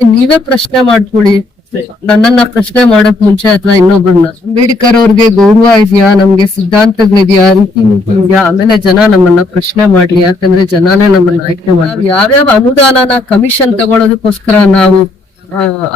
ನೀವೇ ಪ್ರಶ್ನೆ ಮಾಡ್ಕೊಳ್ಳಿ. ನನ್ನನ್ನ ಪ್ರಶ್ನೆ ಮಾಡಕ್ ಮುಂಚೆ ಅಥವಾ ಇನ್ನೊಬ್ಬರನ್ನ ಅಂಬೇಡ್ಕರ್ ಅವ್ರಿಗೆ ಗೌರವ ಇದೆಯಾ? ನಮ್ಗೆ ಸಿದ್ಧಾಂತಗಳಿದ್ಯಾ? ರೀತಿ ನೀತಿ ಇದೆಯಾ? ಆಮೇಲೆ ಜನ ನಮ್ಮನ್ನ ಪ್ರಶ್ನೆ ಮಾಡ್ಲಿ. ಯಾಕಂದ್ರೆ ಜನಾನೇ ನಮ್ಮನ್ನ ಆಯ್ಕೆ ಮಾಡಿ ಯಾವ್ಯಾವ ಅನುದಾನನ ಕಮಿಷನ್ ತಗೊಳೋದಕ್ಕೋಸ್ಕರ ನಾವು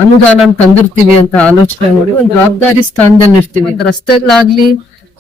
ಅನುದಾನ ತಂದಿರ್ತೀವಿ ಅಂತ ಆಲೋಚನೆ ಮಾಡಿ ಒಂದ್ ಜವಾಬ್ದಾರಿ ಸ್ಥಾನದಲ್ಲಿ ಇರ್ತೀವಿ. ರಸ್ತೆಗಳಾಗ್ಲಿ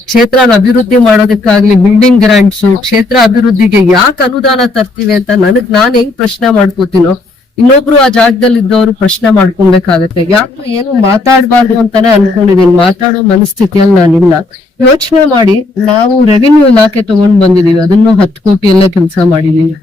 ಕ್ಷೇತ್ರ ಅಭಿವೃದ್ಧಿ ಮಾಡೋದಕ್ಕಾಗ್ಲಿ ಬಿಲ್ಡಿಂಗ್ ಗ್ರಾಂಟ್ಸ್ ಕ್ಷೇತ್ರ ಅಭಿವೃದ್ಧಿಗೆ ಯಾಕೆ ಅನುದಾನ ತರ್ತೀವಿ ಅಂತ ನನಗ್ ನಾನ್ ಹೆಂಗ್ ಪ್ರಶ್ನೆ ಮಾಡ್ಕೋತೀನೋ ಇನ್ನೊಬ್ರು ಆ ಜಾಗದಲ್ಲಿ ಇದ್ದವರು ಪ್ರಶ್ನೆ ಮಾಡ್ಕೊಬೇಕಾಗತ್ತೆ ಯಾಕೆ ಏನು ಮಾತಾಡಬಾರ್ದು ಅಂತಾನೆ ಅನ್ಕೊಂಡಿದೀನಿ. ಮಾತಾಡೋ ಮನಸ್ಥಿತಿಯಲ್ಲಿ ನಾನಿಲ್ಲ. ಯೋಚನೆ ಮಾಡಿ ನಾವು ರೆವಿನ್ಯೂ ಇಲಾಖೆ ತಗೊಂಡ್ ಬಂದಿದೀವಿ. ಅದನ್ನು ಹತ್ತು ಕೋಟಿಯಲ್ಲೇ ಕೆಲಸ ಮಾಡಿದೀವಿ.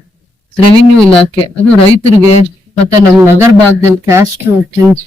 ರೆವಿನ್ಯೂ ಇಲಾಖೆ. ಅದು ರೈತರಿಗೆ ಮತ್ತೆ ನಮ್ ನಗರ ಭಾಗದಲ್ಲಿ ಕ್ಯಾಸ್ಟ್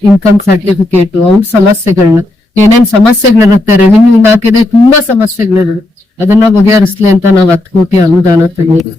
ಇನ್ಕಮ್ ಸರ್ಟಿಫಿಕೇಟ್ ಅವ್ರ ಸಮಸ್ಯೆಗಳನ್ನ. ಏನೇನ್ ಸಮಸ್ಯೆಗಳಿರುತ್ತೆ ರೆವಿನ್ಯೂ ಇಲಾಖೆದೆ ತುಂಬಾ ಸಮಸ್ಯೆಗಳಿರುತ್ತೆ ಅದನ್ನ ಬಗೆಹರಿಸ್ಲಿ ಅಂತ ನಾವ್ ಹತ್ತು ಕೋಟಿ ಅನುದಾನ ತೆಗೆದು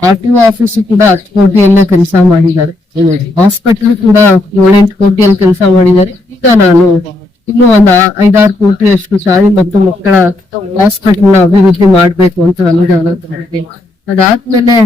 ಆರ್ ಟಿ ಒ ಆಫೀಸ್ ಕೂಡ ಹತ್ತು ಎಲ್ಲ ಕೆಲಸ ಮಾಡಿದ್ದಾರೆ. ಹಾಸ್ಪಿಟಲ್ ಕೂಡ ಏಳೆಂಟು ಕೋಟಿಯಲ್ಲಿ ಕೆಲಸ ಮಾಡಿದ್ದಾರೆ. ಈಗ ನಾನು ಇನ್ನು ಒಂದು ಐದಾರು ಕೋಟಿ ಅಷ್ಟು ಶಾಲೆ ಮತ್ತು ಮಕ್ಕಳ ಹಾಸ್ಪಿಟಲ್ನ ಅಭಿವೃದ್ಧಿ ಮಾಡ್ಬೇಕು ಅಂತ ಅನುದಾನ ಅದಾದ್ಮೇಲೆ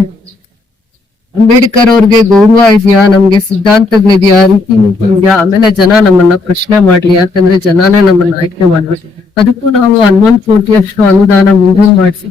ಅಂಬೇಡ್ಕರ್ ಅವ್ರಿಗೆ ಗೌರವ ಇದೆಯಾ? ನಮ್ಗೆ ಸಿದ್ಧಾಂತಗಳಿದೆಯಾ ರೀತಿ ನೀತಿ ಇದೆಯಾ? ಆಮೇಲೆ ಜನ ನಮ್ಮನ್ನ ಪ್ರಶ್ನೆ ಮಾಡ್ಲಿ, ಯಾಕಂದ್ರೆ ಜನಾನೇ ನಮ್ಮನ್ನ ಆಯ್ಕೆ ಮಾಡ್ಬೇಕು. ಅದಕ್ಕೂ ನಾವು ಹನ್ನೊಂದು ಕೋಟಿಯಷ್ಟು ಅನುದಾನ ಮುಂದೆ ಮಾಡಿಸಿ,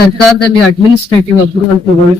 ಸರ್ಕಾರದಲ್ಲಿ ಅಡ್ಮಿನಿಸ್ಟ್ರೇಟಿವ್ ಅಪ್ರೂವಲ್ ತಗೊಳ್ಳಿ.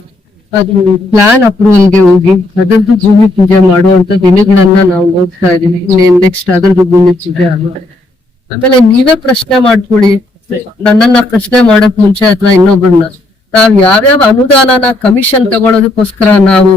ಅದು ಪ್ಲಾನ್ ಅಪ್ರೂವಲ್ಗೆ ಹೋಗಿ, ಅದರದ್ದು ಭೂಮಿ ಪೂಜೆ ಮಾಡುವಂತ ದಿನಗಳನ್ನ ನಾವು ನೋಡ್ತಾ ಇದೀವಿ ನೆಕ್ಸ್ಟ್ ಅದರದ್ದು ಭೂಮಿ ಪೂಜೆ ಆಗುವ ಆಮೇಲೆ ನೀವೇ ಪ್ರಶ್ನೆ ಮಾಡ್ಕೊಳ್ಳಿ. ನನ್ನನ್ನ ಪ್ರಶ್ನೆ ಮಾಡಕ್ ಮುಂಚೆ ಅಥವಾ ಇನ್ನೊಬ್ಬರನ್ನ. ನಾವ್ ಯಾವ್ಯಾವ ಅನುದಾನನ ಕಮಿಷನ್ ತಗೊಳೋದಕ್ಕೋಸ್ಕರ ನಾವು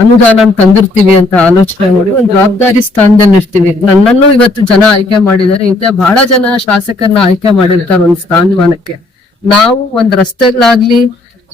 ಅನುದಾನ ತಂದಿರ್ತೀವಿ ಅಂತ ಆಲೋಚನೆ ಮಾಡಿ ಒಂದು ಜವಾಬ್ದಾರಿ ಸ್ಥಾನದಲ್ಲಿ ಇರ್ತೀವಿ. ನನ್ನನ್ನು ಇವತ್ತು ಜನ ಆಯ್ಕೆ ಮಾಡಿದ್ದಾರೆ. ಇಂಥ ಬಹಳ ಜನ ಶಾಸಕರನ್ನ ಆಯ್ಕೆ ಮಾಡಿರ್ತಾರೆ ಒಂದ್ ಸ್ಥಾನಮಾನಕ್ಕೆ. ನಾವು ಒಂದ್ ರಸ್ತೆಗಳಾಗ್ಲಿ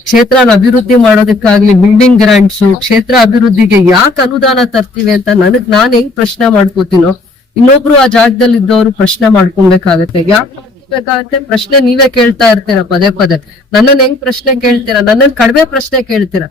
ಕ್ಷೇತ್ರನ ಅಭಿವೃದ್ಧಿ ಮಾಡೋದಕ್ಕಾಗ್ಲಿ ಬಿಲ್ಡಿಂಗ್ ಗ್ರಾಂಟ್ಸ್ ಕ್ಷೇತ್ರ ಅಭಿವೃದ್ಧಿಗೆ ಯಾಕೆ ಅನುದಾನ ತರ್ತೀವಿ ಅಂತ ನನಗ್ ನಾನ್ ಹೆಂಗ್ ಪ್ರಶ್ನೆ ಮಾಡ್ಕೋತೀನೋ, ಇನ್ನೊಬ್ರು ಆ ಜಾಗದಲ್ಲಿ ಇದ್ದವರು ಪ್ರಶ್ನೆ ಮಾಡ್ಕೊಬೇಕಾಗತ್ತೆ. ಯಾಕೆ ಪ್ರಶ್ನೆ ನೀವೇ ಕೇಳ್ತಾ ಇರ್ತೀರ ಪದೇ ಪದೇ. ನನ್ನನ್ನ ಹೆಂಗ್ ಪ್ರಶ್ನೆ ಕೇಳ್ತೀರಾ? ನನ್ನನ್ ಕಡಿಮೆ ಪ್ರಶ್ನೆ ಕೇಳ್ತೀರಾ?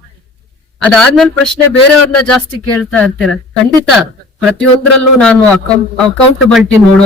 ಅದಾದ್ಮೇಲೆ ಪ್ರಶ್ನೆ ಬೇರೆಯವ್ರನ್ನ ಜಾಸ್ತಿ ಕೇಳ್ತಾ ಇರ್ತೀರ? ಖಂಡಿತ. ಪ್ರತಿಯೊಂದ್ರಲ್ಲೂ ನಾನು ಅಕೌಂಟ್ ಅಕೌಂಟಬಿಲಿಟಿ ನೋಡೋ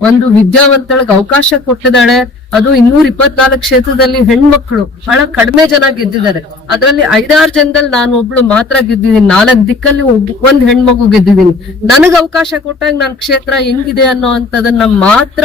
ಒಂದು ವಿದ್ಯಾವಂತಳಿಗೆ ಅವಕಾಶ ಕೊಟ್ಟಿದ್ದಾಳೆ. ಅದು ಇನ್ನೂರ ಇಪ್ಪತ್ನಾಲ್ಕು ಕ್ಷೇತ್ರದಲ್ಲಿ ಹೆಣ್ಮಕ್ಳು ಬಹಳ ಕಡಿಮೆ ಜನ ಗೆದ್ದಿದ್ದಾರೆ. ಅದರಲ್ಲಿ ಐದಾರು ಜನದಲ್ಲಿ ನಾನು ಒಬ್ಳು ಮಾತ್ರ ಗೆದ್ದಿದ್ದೀನಿ. ನಾಲ್ಕು ದಿಕ್ಕಲ್ಲಿ ಒಂದ್ ಹೆಣ್ಮಗು ಗೆದ್ದಿದ್ದೀನಿ. ನನಗ್ ಅವಕಾಶ ಕೊಟ್ಟಾಗ ನನ್ನ ಕ್ಷೇತ್ರ ಹೆಂಗಿದೆ ಅನ್ನೋ ಅಂತದನ್ನ ಮಾತ್ರ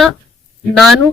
ನಾನು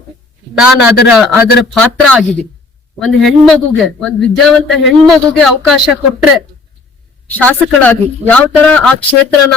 ನಾನು ಅದರ ಅದರ ಪಾತ್ರ ಆಗಿದ್ದೀನಿ ಒಂದ್ ಹೆಣ್ಮಗುಗೆ, ಒಂದ್ ವಿದ್ಯಾವಂತ ಹೆಣ್ಮಗುಗೆ ಅವಕಾಶ ಕೊಟ್ರೆ ಶಾಸಕಳಾಗಿ ಯಾವ ತರ ಆ ಕ್ಷೇತ್ರನ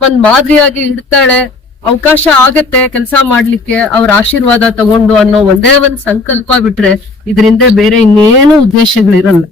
ಒಂದ್ ಮಾದರಿಯಾಗಿ ಇಡ್ತಾಳೆ ಅವಕಾಶ ಆಗತ್ತೆ, ಕೆಲಸ ಮಾಡ್ಲಿಕ್ಕೆ ಅವ್ರ ಆಶೀರ್ವಾದ ತಗೊಂಡು ಅನ್ನೋ ಒಂದೇ ಒಂದ್ ಸಂಕಲ್ಪ ಬಿಟ್ರೆ ಇದರಿಂದ ಬೇರೆ ಇನ್ನೇನು ಉದ್ದೇಶಗಳಿರಲ್ಲ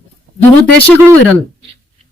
ದುರುದ್ದೇಶಗಳು ಇರಲ್ಲ.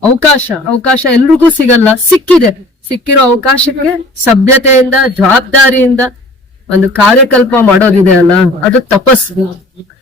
ಅವಕಾಶ ಅವಕಾಶ ಎಲ್ರಿಗೂ ಸಿಗಲ್ಲ. ಸಿಕ್ಕಿದೆ. ಸಿಕ್ಕಿರೋ ಅವಕಾಶಕ್ಕೆ ಸಭ್ಯತೆಯಿಂದ, ಜವಾಬ್ದಾರಿಯಿಂದ ಒಂದು ಕಾರ್ಯಕಲ್ಪ ಮಾಡೋದಿದೆ ಅಲ್ಲ, ಅದು ತಪಸ್ಸು.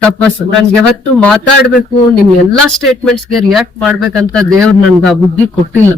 ತಪಸ್ಸು. ನನ್ಗೆ ಯಾವತ್ತು ಮಾತಾಡ್ಬೇಕು ನಿಮ್ ಎಲ್ಲಾ ಸ್ಟೇಟ್ಮೆಂಟ್ಸ್ಗೆ ರಿಯಾಕ್ಟ್ ಮಾಡ್ಬೇಕಂತ ದೇವ್ರು ನನ್ಗೆ ಆ ಬುದ್ಧಿ ಕೊಟ್ಟಿಲ್ಲ.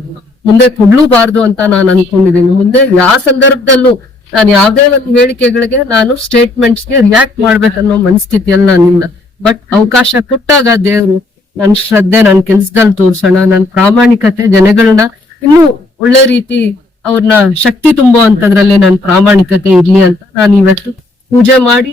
ಮುಂದೆ ಕೊಡ್ಲೂಬಾರ್ದು ಅಂತ ನಾನು ಅನ್ಕೊಂಡಿದ್ದೀನಿ. ಮುಂದೆ ಯಾವ ಸಂದರ್ಭದಲ್ಲೂ ನಾನು ಯಾವ್ದೇ ಒಂದು ಹೇಳಿಕೆಗಳಿಗೆ ನಾನು ಸ್ಟೇಟ್ಮೆಂಟ್ಸ್ಗೆ ರಿಯಾಕ್ಟ್ ಮಾಡ್ಬೇಕನ್ನೋ ಮನಸ್ಥಿತಿಯಲ್ಲಿ ನಾನಿಲ್ಲ ಬಟ್ ಅವಕಾಶ ಕೊಟ್ಟಾಗ ದೇವ್ರು ನನ್ ಶ್ರದ್ಧೆ, ನನ್ ಕೆಲ್ಸದಲ್ಲಿ ತೋರ್ಸೋಣ, ನನ್ ಪ್ರಾಮಾಣಿಕತೆ, ಜನಗಳನ್ನ ಇನ್ನೂ ಒಳ್ಳೆ ರೀತಿ ಅವ್ರನ್ನ ಶಕ್ತಿ ತುಂಬೋ ಅಂತದ್ರಲ್ಲೇ ನನ್ ಪ್ರಾಮಾಣಿಕತೆ ಇರ್ಲಿ ಅಂತ ನಾನು ಇವತ್ತು ಪೂಜೆ ಮಾಡಿ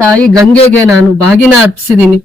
ತಾಯಿ ಗಂಗೆಗೆ ನಾನು ಬಾಗಿನ ಅರ್ಪಿಸಿದೀನಿ.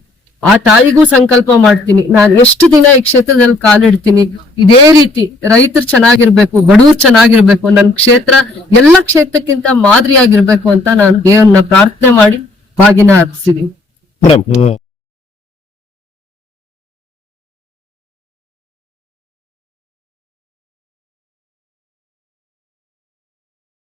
ಆ ತಾಯಿಗೂ ಸಂಕಲ್ಪ ಮಾಡ್ತೀನಿ. ನಾನು ಎಷ್ಟು ದಿನ ಈ ಕ್ಷೇತ್ರದಲ್ಲಿ ಕಾಲಿಡ್ತೀನಿ? ಇದೇ ರೀತಿ ರೈತರು ಚೆನ್ನಾಗಿರ್ಬೇಕು, ಬಡವರು ಚೆನ್ನಾಗಿರ್ಬೇಕು, ನನ್ನ ಕ್ಷೇತ್ರ ಎಲ್ಲ ಕ್ಷೇತ್ರಕ್ಕಿಂತ ಮಾದರಿಯಾಗಿರ್ಬೇಕು ಅಂತ ನಾನು ದೇವ್ರನ್ನ ಪ್ರಾರ್ಥನೆ ಮಾಡಿ ಬಾಗಿನ ಅರ್ಪಿಸಿದೀನಿ.